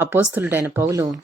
అపోస్తులుడైన పౌలు.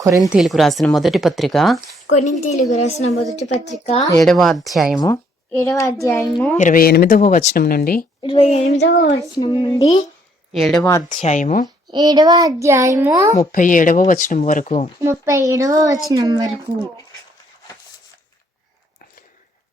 కొరింథీలకు రాసిన మొదటి పత్రిక. కొరింథీలకు రాసిన మొదటి పత్రిక. ఏడవ అధ్యాయము. ఏడవ అధ్యాయము. ఇరవై ఎనిమిదవ వచనం నుండి. ఇరవై ఎనిమిదవ వచనం నుండి. ఏడవ అధ్యాయము. ఏడవ అధ్యాయము. ముప్పై ఏడవ వచనం వరకు. ముప్పై ఏడవ వచనం వరకు.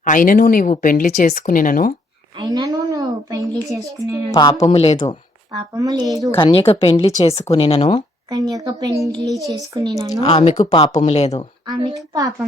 అయినను నీవు పెండ్లి చేసుకునినను. అయినను నువ్వు పెండ్లి చేసుకునే పాపము లేదు. పాపము లేదు. కన్యక పెండ్లి చేసుకునినను. కన్యక పెండ్లి చేసుకునేనను. ఆమెకు పాపము లేదు. ఆమెకు పాపం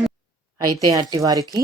అయితే అట్టి వారికి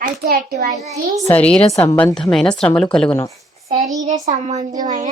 అయితే అట్టి వారికి శరీర సంబంధమైన శ్రమలు కలుగును. శరీర సంబంధమైన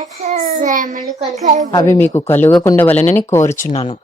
శ్రమలు కలుగు అవి మీకు కలుగకుండా వలనని కోరుచున్నాను.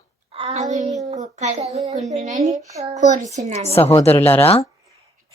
అవి మీకు కలుగుకుండునని కోరుచున్నాను. సహోదరులారా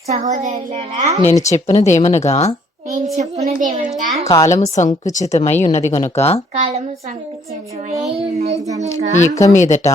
సహోదరులారా నేను చెప్పినదేమనగా నేను చెప్పినదేమనగా కాలము సంకుచితమై ఉన్నది గనుక కాలము సంకుచితమై ఉన్నది కనుక ఇక మీదట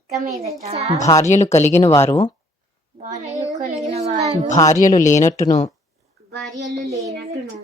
ఇక మీదట భార్యలు కలిగిన వారు భార్యలు కలిగిన వారు భార్యలు లేనట్టును భార్యలు లేనట్టును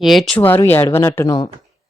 ఏడ్చువారు ఏడవనట్టును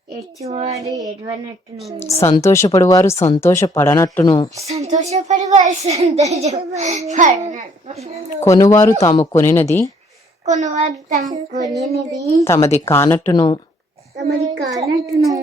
ఎడ్చువాడు ఎడవనట్టును సంతోషపడువారు సంతోషపడనట్టును సంతోషపడి వారు సంతోషపడినట్టు కొనువారు తాము కొనినది కొనువారు తమ కొనినది తమది కానట్టును.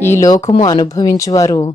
ఈ లోకము అనుభవించువారు.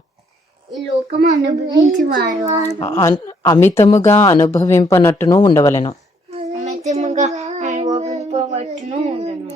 అమితముగా అనుభవింపనట్టును ఉండవలెను.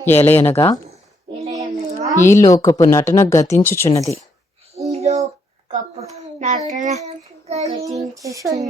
ఏలయనగా ఈ లోకపు నటన గతించుచున్నది ఈ లోకపు నటన గతించుచున్న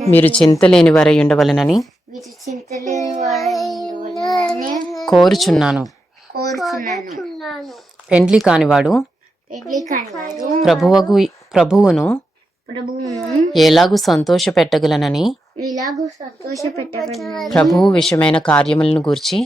మీరు చింతలేని వారై ఉండవలెనని కోరుచున్నాను. కోరుచున్నాను. పెండ్లి కానివాడు ప్రభువగు ప్రభువును ప్రభువును ఎలాగూ సంతోష పెట్టగలనని ప్రభువు విషయమైన కార్యములను గూర్చి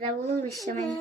ప్రభువు విషయమైన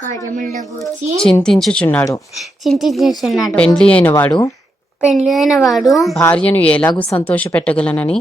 కార్యముల గురించి చింతించుచున్నాడు. చింతించుచున్నాడు. పెండ్లి అయిన వాడు పెళ్ళి అయిన వాడు భార్యను ఎలాగూ సంతోష పెట్టగలనని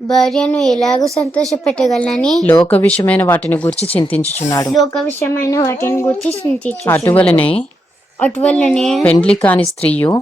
భార్యను ఎలాగూ సంతోష పెట్టగలనని లోక విషయమైన వాటిని గురించి చింతించుచున్నాడు. లోక విషయమైన వాటిని గురించి చింతించు అటువలనే అటువల్లనే పెండ్లి కాని స్త్రీయు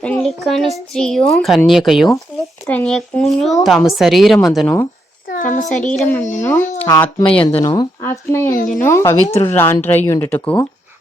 పెళ్ళి కాని స్త్రీయు కన్యకయు కన్యకులు తాము శరీరమందును తమ శరీరం అందును ఆత్మయందును ఆత్మయందును పవిత్రురాండ్రయ్యుండుటకు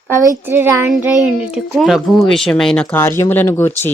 పవిత్ర రాండ్రై ఉండుటకు ప్రభువు విషయమైన కార్యములను గూర్చి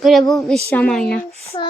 ప్రభు విషయమైన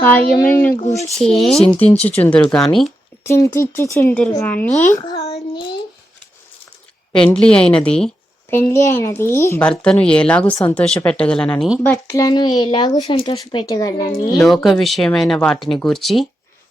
కార్యములను గూర్చి చింతించుచుందురు గాని చింతించుచుందరు గాని పెండ్లి అయినది పెళ్ళి అయినది భర్తను ఎలాగూ సంతోష పెట్టగలనని బట్లను ఎలాగూ సంతోష పెట్టగలని లోక విషయమైన వాటిని గూర్చి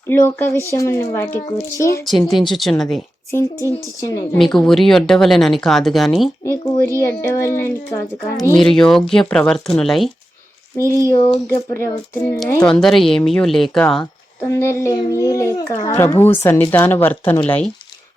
లోక విషయమైన వాటి గురించి చింతించుచున్నది చింతించుచున్నది మీకు ఉరి ఒడ్డవలెనని కాదు గాని మీకు ఉరి అడ్డవల్లని కాదు కానీ మీరు యోగ్య ప్రవర్తనులై మీరు యోగ్య ప్రవర్తనలై తొందర ఏమీయూ లేక తొందరలేమీ లేక ప్రభువు సన్నిధాన వర్తనులై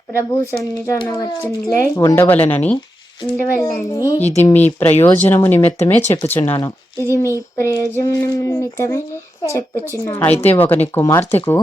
ప్రభు సన్నిధాన వర్తనలై ఉండవలెనని ఇది మీ ప్రయోజనము నిమిత్తమే చెప్పుచున్నాను. ఇది మీ ప్రయోజనం నిమిత్తమే చెప్పుచున్నాను. అయితే ఒకని కుమార్తెకు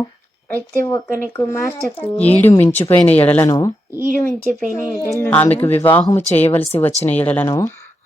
అయితే ఒకని కుమార్తెకు ఈడు మించిపోయిన ఎడలను ఈడు మించిపోయిన ఎడలను ఆమెకు వివాహము చేయవలసి వచ్చిన ఎడలను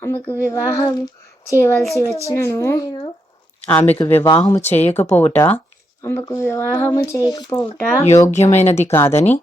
ఆమెకు వివాహం చేయవలసి వచ్చినను. ఆమెకు వివాహము చేయకపోవుట ఆమెకు వివాహము చేయకపోవుట యోగ్యమైనది కాదని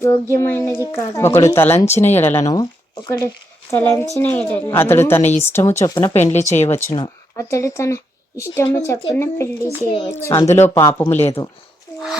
యోగ్యమైనది కాదు ఒకడు తలంచిన ఎడలను ఒకడు తలంచిన ఎడలను అతడు తన ఇష్టము చొప్పున పెండ్లి చేయవచ్చును. అతడు తన ఇష్టము చప్పున పెళ్ళి చేయవచ్చు అందులో పాపము లేదు.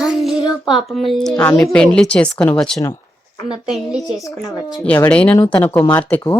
అందులో పాపము ఆమె పెండ్లి చేసుకొనవచ్చును. ఆమె పెళ్ళి చేసుకునవచ్చు ఎవడైనను తన కుమార్తెకు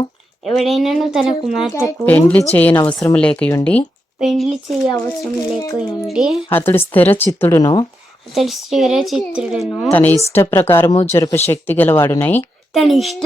ఎవడైనాను తన కుమార్తెకు పెండ్లి చేయని అవసరం లేకయుండి. పెళ్ళి చేయ అవసరం లేక ఉండి అతడు స్థిర చిత్తుడును. అతడి స్థిర చిత్రుడును తన ఇష్ట ప్రకారము జరుపు శక్తి గలవాడునై. తన ఇష్ట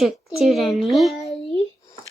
శక్తుడని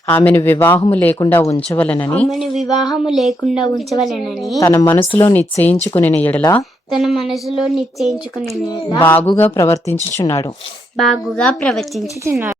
ఆమెను వివాహము లేకుండా ఉంచవలనని ఆమెను వివాహము లేకుండా ఉంచవలెనని తన మనసులో నిశ్చయించుకుని ఎడల తన మనసులో నిశ్చయించుకునే బాగుగా ప్రవర్తించుచున్నాడు. బాగుగా ప్రవర్తించుతున్నాడు